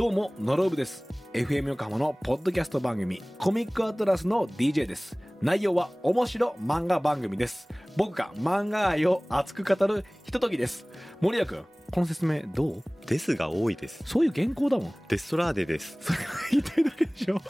どうもノロブです。FM 横浜のポッドキャスト番組コミックアトラスの DJ です。内容は面白漫画番組です。僕が漫画愛を熱く語るひとときです。森谷君この説明どう？ですが多いです。そういう原稿だもん。デストラーデです。それが 言いたいだけでしょ。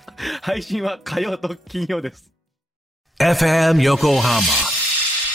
配信は火曜と金曜です。FM Yokohama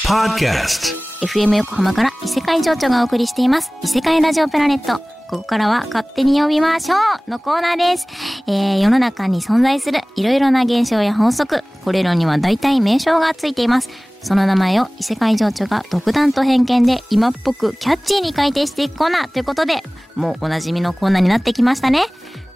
Podcast FM 横浜から異世界情緒がお送りしています。異世界ラジオプラネットここからは勝手に呼びましょうのコーナーです。えー、世の中に存在するいろいろな現象や法則、これらには大体名称がついています。その名前を異世界情緒が独断と偏見で今っぽくキャッチーに改定していくコーナーということで、もうおなじみのコーナーになってきましたね。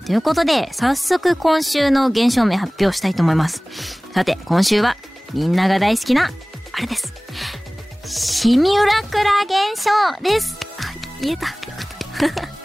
ということで、早速今週の現象名発表したいと思います。さて、今週はみんなが大好きな、あれです。シミュラクラ現象です。あ言えた。よかった。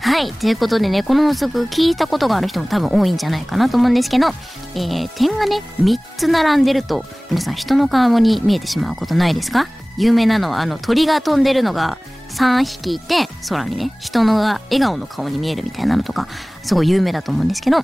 はい。ということでね、この法則聞いたことがある人も多分多いんじゃないかなと思うんですけど、えー、点がね、3つ並んでると、皆さん人の顔に見えてしまうことないですか？有名なのは、あの、鳥が飛んでるのが3匹いて、空にね、人のが笑顔の顔に見えるみたいなのとか、すごい有名だと思うんですけど、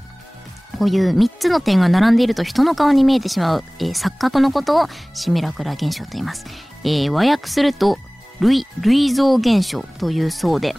こういう3つの点が並んでいると人の顔に見えてしまう、えー、錯覚のことをシミラクラ現象と言います。えー、和訳すると、類、類像現象というそうで、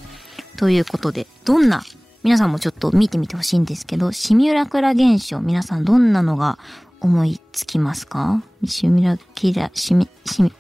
ということで、どんな、皆さんもちょっと見てみてほしいんですけど、シミュラクラ現象、皆さんどんなのが思いつきますか？シミュラキラ、シミ、シミ、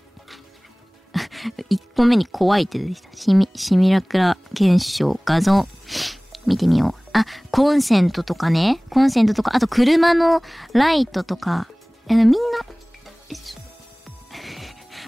1個目に怖いって出てきた。シミ、シミュラクラ現象、画像、見てみよう。あ、コンセントとかね。コンセントとか、あと車のライトとか。みんな、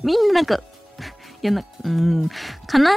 みんななんか、やな、うん、悲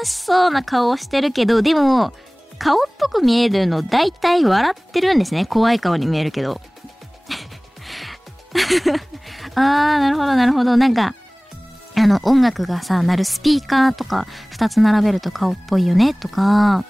しそうな顔をしてるけど、でも、顔っぽく見えるの大体笑ってるんですね。怖い顔に見えるけど。あー、なるほど、なるほど。なんか、あの、音楽がさ、鳴るスピーカーとか、二つ並べると顔っぽいよね、とか、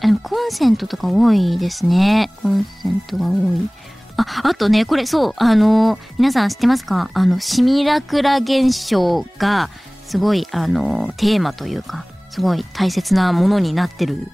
あの、コンセントとか多いですね。コンセントが多い。あ、あとね、これ、そう、あの、皆さん知ってますか？あの、シミラクラ現象が、すごいあのテーマというかすごい大切なものになってる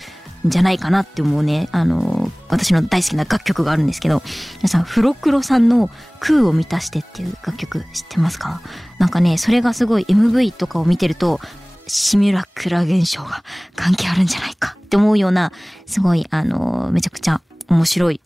んじゃないかなって思うね。あの私の大好きな楽曲があるんですけど皆さんフロクロさんの「空を満たして」っていう楽曲知ってますか？なんかねそれがすごい MV とかを見てるとシミュラクラ現象が 関係あるんじゃないかって思うようなすごいあのめちゃくちゃ面白い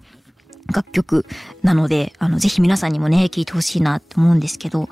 楽曲なのであのぜひ皆さんにもね聴いてほしいなって思うんですけど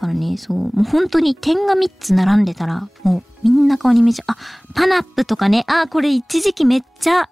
からね、そう。もう本当に点が3つ並んでたら、もうみんな顔に見ちゃう。あ、パナップとかね。あ、これ一時期めっちゃ、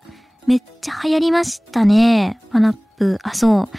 めっちゃ流行りましたね。パナップ。あ、そう。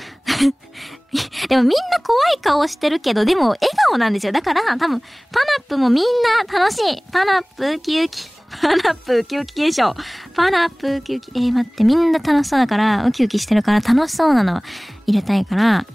でもみんな怖い顔してるけど、でも笑顔なんですよ。だから多分、パナップもみんな楽しい。パナップウキウキ。パナップウキウキ現象。パナップウキウキ。えー、待って、みんな楽しそうだから、ウキウキしてるから楽しそうなの入れたいから、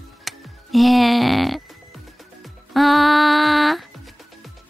えー、あ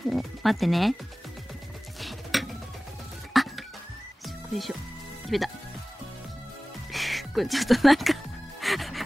ー。待ってね。あよいしょ。決めた。これちょっとなんか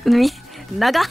み、長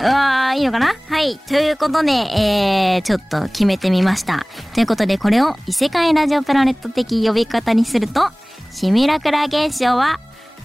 うわー、いいのかな？はい。ということで、えー、ちょっと決めてみました。ということで、これを異世界ラジオプラネット的呼び方にすると、シミュラクラ現象は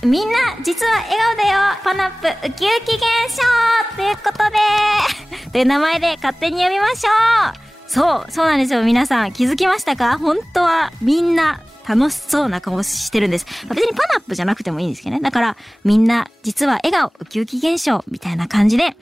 みんな実は笑顔だよパナップウキウキ現象ということでという名前で勝手に呼びましょうそうそうなんですよ皆さん気づきましたか？本当はみんな楽しそうな顔してるんです。別にパナップじゃなくてもいいんですけどね。だからみんな実は笑顔ウキウキ現象みたいな感じで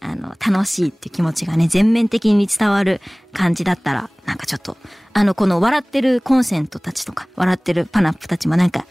あの楽しいって気持ちがね全面的に伝わる感じだったらなんかちょっとあのこの笑ってるコンセントたちとか笑ってるパナップたちもなんか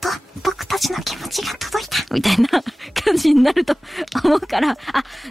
と僕たちの気持ちが届いたみたいな感じになると 思うから、あ、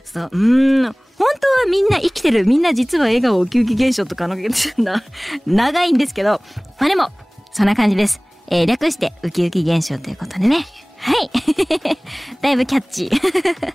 そう、うん、本当はみんな生きてる。みんな実は笑顔ウキウキ現象とかの、な、長いんですけど、まあでも、そんな感じです。えー、略してウキウキ現象ということでね。はい。だいぶキャッチー。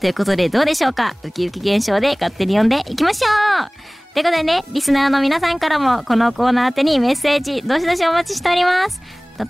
ということでどうでしょうか？ウキウキ現象で勝手に読んでいきましょうということでね、リスナーの皆さんからもこのコーナー宛てにメッセージどしどしお待ちしております。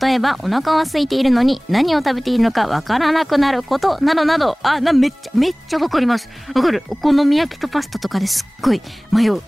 例えばお腹は空いているのに何を食べているのかわからなくなることなどなど。あなめっちゃめっちゃわかります。わかる。お好み焼きとパスタとかですっごい迷う。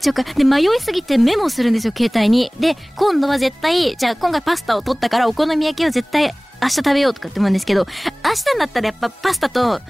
ちょかで迷いすぎてメモするんですよ携帯に。で今度は絶対じゃあ今回パスタを取ったからお好み焼きを絶対明日食べようとかって思うんですけど明日になったらやっぱパスタと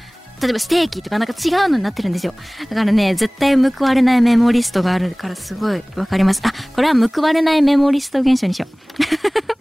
例えばステーキとかなんか違うのになってるんですよ。だからね絶対報われないメモリストがあるからすごいわかります。あこれは報われないメモリスト現象にしよう。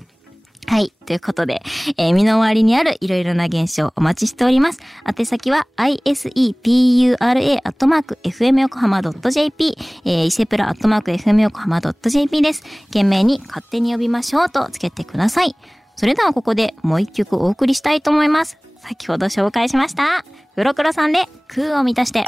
はい。ということで、えー身の回りにあるいろいろな現象お待ちしております。宛先は isepura.fmyokohama.jp、えー、伊勢プラ .fmyokohama.jp です。懸命に勝手に呼びましょうとつけてください。それではここでもう一曲お送りしたいと思います。先ほど紹介しました。フロクロさんで空を満たして。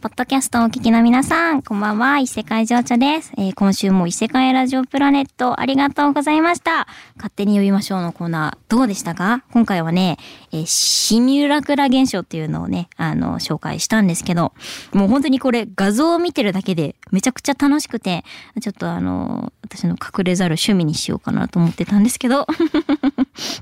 ポッドキャストをお聞きの皆さん、こんばんは、異世界情緒です。えー今週も異世界ラジオプラネットありがとうございました。勝手に呼びましょうのコーナー、どうでしたか？今回はね、えーシミュラクラ現象っていうのをね、あの、紹介したんですけど、もう本当にこれ画像を見てるだけでめちゃくちゃ楽しくて、ちょっとあの、私の隠れざる趣味にしようかなと思ってたんですけど、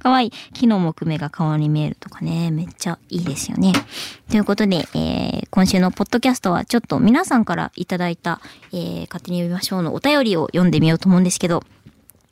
かわいい木の木目が顔に見えるとかね、めっちゃいいですよね。ということで、えー今週のポッドキャストはちょっと皆さんからいただいた、えー勝手に呼びましょうのお便りを読んでみようと思うんですけど、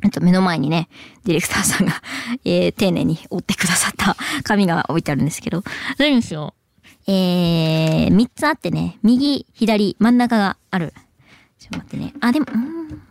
えっと、目の前にね、ディレクターさんが、えー丁寧に折ってくださった紙が置いてあるんですけど、どれにしようえー、3つあってね、右、左、真ん中がある。ちょっと待ってね。あ、でも、うーん。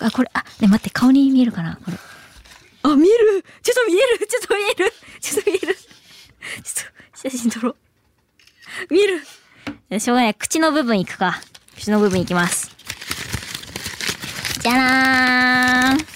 あ、これ、あ、ね、待って、顔に見えるかなこれ。あ、見えるちょっと見える？ちょっと見える？ちょっと見える？ちょっと、写真撮ろう。見える？しょうがない。口の部分いくか。口の部分いきます。じゃらーん。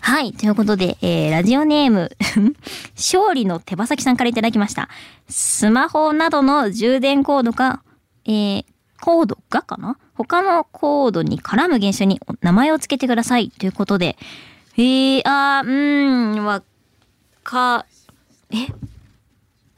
はい。ということで、えー、ラジオネーム、勝利の手羽先さんからいただきました。スマホなどの充電コードか、えー、コードがかな？他のコードに絡む現象に名前をつけてください。ということで、えー、あー、うーん、わか、え？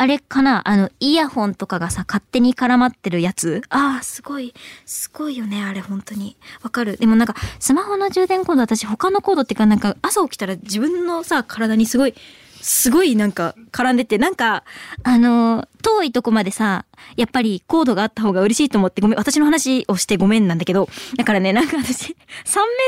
あれかな？あの、イヤホンとかがさ、勝手に絡まってるやつ？ああ、すごい、すごいよね、あれ、本当に。わかる。でもなんか、スマホの充電コード、私、他のコードっていうか、なんか、朝起きたら自分のさ、体にすごい、すごいなんか、絡んでて、なんか、あの遠いとこまでさ、やっぱりコードがあった方が嬉しいと思って、ごめん、私の話をしてごめんなんだけど、だからね、なんか私、3メ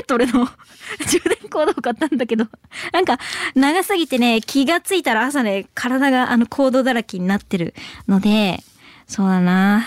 ートルの 充電コードを買ったんだけど、なんか、長すぎてね、気がついたら朝ね、体があのコードだらけになってるので、そうだな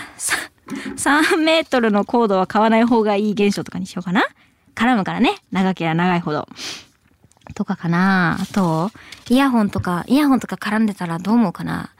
3メートルのコードは買わない方がいい現象とかにしようかな。絡むからね、長ければ長いほど。とかかなあと、イヤホンとか、イヤホンとか絡んでたらどう思うかな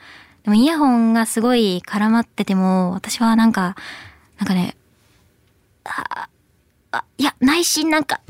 でもイヤホンがすごい絡まってても、私はなんか、なんかね、あ、あいや、内心なんか、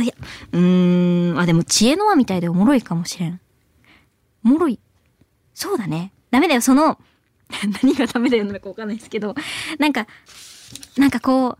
いや、うーん、あ、でも知恵の輪みたいでおもろいかもしれん。おもろい。そうだね。ダメだよ、その、何がダメだよなのかわかんないですけど、なんか、なんかこう、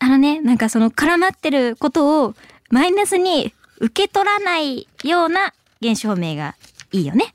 あのね、なんかその絡まってることをマイナスに受け取らないような現象名がいいよね。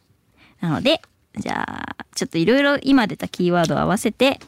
なので、じゃあ、ちょっといろいろ今出たキーワードを合わせて、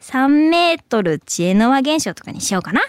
3メートル知恵の輪現象とかにしようかな。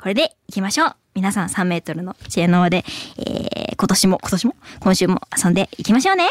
これで行きましょう。皆さん3メートルの知恵の輪で、えー、今年も、今年も、今週も遊んでいきましょうね。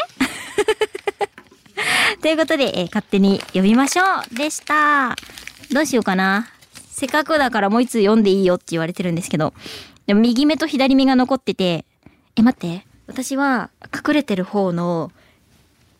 ということで、えー勝手に呼びましょうでした。どうしようかな。せっかくだからもう一つ読んでいいよって言われてるんですけど、でも右目と左目が残ってて、え、待って。私は隠れてる方の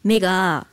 目が、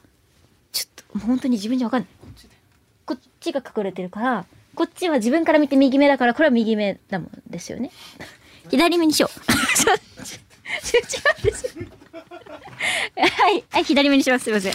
ちょっと、もう本当に自分じゃわかんない。こっちが隠れてるから、こっちは自分から見て右目だから、これは右目だもんですよね。左目にしよう。違うんですよ。はい、はい、左目にします。すいません。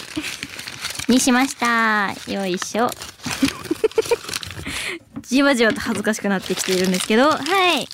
にしました。よいしょ。じわじわと恥ずかしくなってきているんですけど、はい。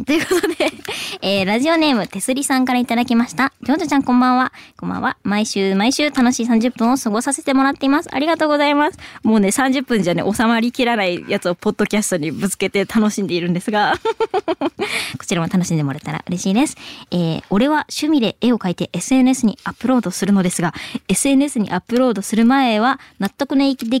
ということで、えー、ラジオネーム、てすりさんからいただきました。ジョージョちゃんこんばんは。こんばんは。毎週毎週楽しい30分を過ごさせてもらっています。ありがとうございます。もうね、30分じゃね、収まりきらないやつをポッドキャストにぶつけて楽しんでいるんですが、こちらも楽しんでもらえたら嬉しいです。えー、俺は趣味で絵を描いて SNS にアップロードするのですが、SNS にアップロードする前は納得のいき出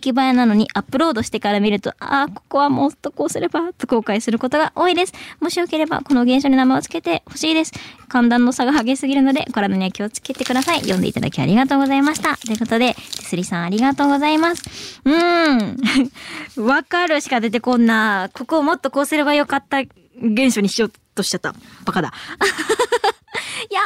来栄えなのにアップロードしてから見ると、ああ、ここはもっとこうすれば、と後悔することが多いです。もしよけれれば、この現象に名前を付けてほしいです。寒暖の差が激しすぎるので、体には気をつけてください。読んでいただきありがとうございました。ということで、手すりさんありがとうございます。うーん。わかるしか出てこんな。ここをもっとこうすればよかった現象にしようとしちゃった。バカだ。いや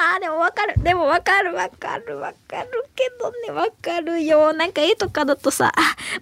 ーでもわかる。でもわかるわかるわかるけどね、わかるよ。なんか絵とかだとさ、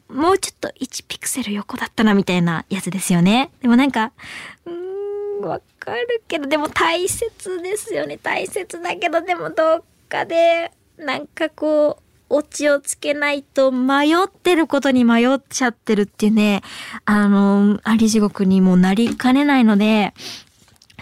もうちょっと1ピクセル横だったなみたいなやつですよね。でもなんか、うん、わかるけど、でも大切ですよね。大切だけど、でもどっかで、なんかこう、オチをつけないと迷ってることに迷っちゃってるっていうね、あの、あり地獄にもなりかねないので、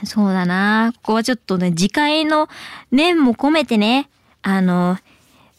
そうだな。ここはちょっとね、次回の念も込めてね、あの、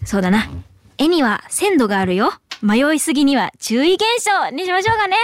そうだな。絵には鮮度があるよ。迷いすぎには注意現象にしましょうかね。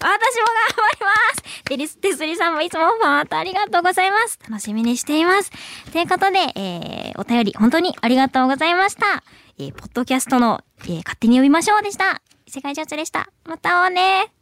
私も頑張りますテリステスリさんもいつもまたありがとうございます。楽しみにしています。ということで、えー、お便り本当にありがとうございました。えー、ポッドキャストの、えー、勝手に呼びましょうでした。世界ジャッジでした。また会おうね。